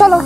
চলো।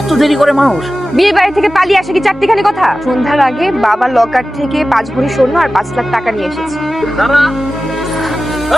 এত দেরি করে মানুষ। বিয়ে বাড়ি থেকে পালিয়ে আসে কি চারটিখানি কথা? সন্ধ্যার আগে বাবা লকার থেকে পাঁচ ভরি স্বর্ণ আর পাঁচ লাখ টাকা নিয়ে এসেছে।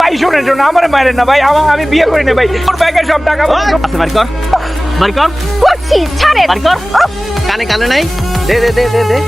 ভাই শোনেন শোনেন আমার মারেন না ভাই আমার আমি বিয়ে করি না ভাই। ওর ব্যাগে সব টাকা আচ্ছা বাড়ি কর। বাড়ি কর। করছি ছাড়েন। বাড়ি কর। কানে কানে নাই? দে দে দে দে দে।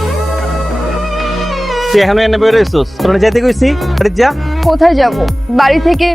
তুই এখনও এনে বের হইছিস তোর যাইতে কইছি? বাড়ি যা। কোথায় যাব? বাড়ি থেকে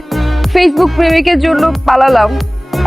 ফেসবুক প্রেমিকের জন্য পালালাম।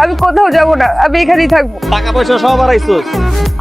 আমি কোথাও যাব না আমি এখানেই থাকব। টাকা পয়সা সব হারাইছিস।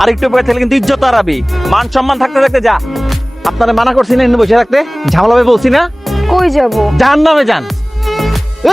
আর একটু পরে থাকলে কিন্তু ইজ্জত হারাবি। মান সম্মান থাকতে থাকতে যা। আপনারে মানা করছি না বসে থাকতে। ঝামেলা হবে বলছি না? কই যাব? জান নামে যান।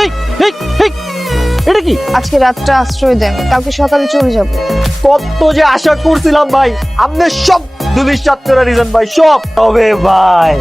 এই এই এই এটা কি? আজকে রাতটা আশ্রয় দেন কালকে সকালে চলে যাব। কত যে আশা করছিলাম ভাই আপনি সব দুবিশ্বাস করার রিজন ভাই সব। তবে ভাই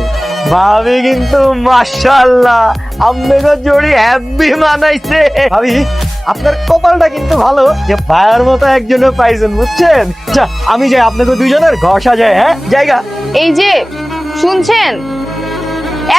ভাবি কিন্তু মাশাআল্লাহ আপনাকে জোড়ি হ্যাপি মানাইছে। ভাবি আপনার কপালটা কিন্তু ভালো যে ভাইয়ের মতো একজনও পাইছেন বুঝছেন? আচ্ছা, আমি যাই আপনাকে দুইজনের ঘর সাজায় হ্যাঁ? জায়গা। এই যে শুনছেন?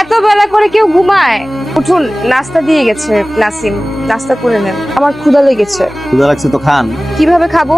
এত বেলা করে কেউ ঘুমায়। উঠুন নাস্তা দিয়ে গেছে নাসিম নাস্তা করে নেন। আমার ক্ষুধা লেগেছে। ক্ষুদা লাগছে তো খান। কীভাবে খাব?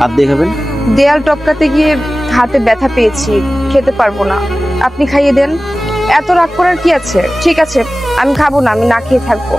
হাত দিয়ে খাবেন? দেয়াল টপকাতে গিয়ে হাতে ব্যথা পেয়েছি খেতে পারব না। আপনি খাইয়ে দেন। এত রাগ করার কি আছে? ঠিক আছে আমি খাব না আমি না খেয়ে থাকব।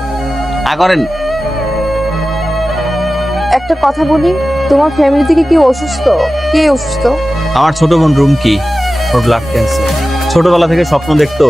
না করেন। একটা কথা বলি তোমার ফ্যামিলি থেকে কি অসুস্থ? কে অসুস্থ? আমার ছোট বোন রুমকি ওর ব্লাড ক্যান্সার ছোটবেলা থেকে স্বপ্ন দেখতো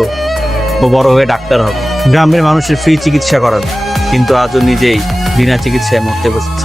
ও বড় হয়ে ডাক্তার হবে। গ্রামের মানুষের ফ্রি চিকিৎসা করাবে কিন্তু আজও নিজেই বিনা চিকিৎসায় মরতে বসেছে।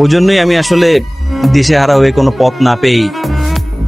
ওই জন্যই আমি আসলে দেশে হারা হয়ে কোনো পথ না পেয়েই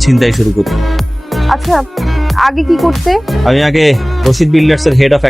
চিন্তাই শুরু করি। আচ্ছা আগে কি করতে? আমি আগে রশিদ বিল্ডার্স এর হেড অফ